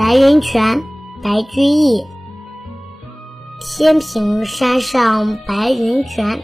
白云泉，白居易。天平山上白云泉，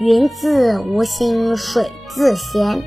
云自无心水自闲。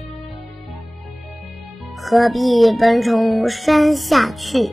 何必奔冲山下去？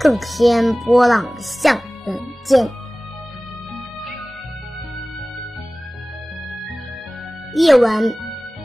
更添波浪向人间。译文：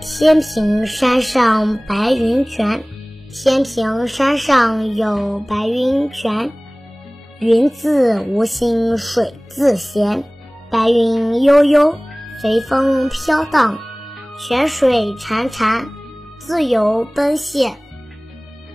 天平山上白云泉，天平山上有白云泉。云自无心水自闲，白云悠悠，随风飘荡，泉水潺潺，自由奔泻。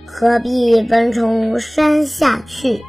何必奔冲山下去？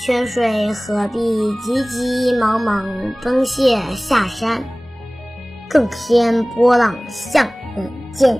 泉水何必急急忙忙奔泻下山？更添波浪向冷静，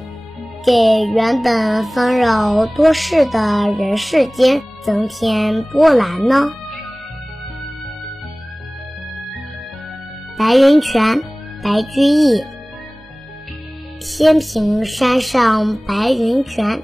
给原本纷扰多事的人世间增添波澜呢？白云泉，白居易。天平山上白云泉。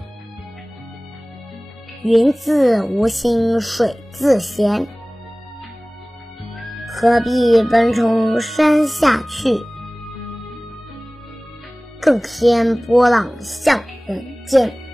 云自无心水自闲，何必奔冲山下去？更添波浪向人间。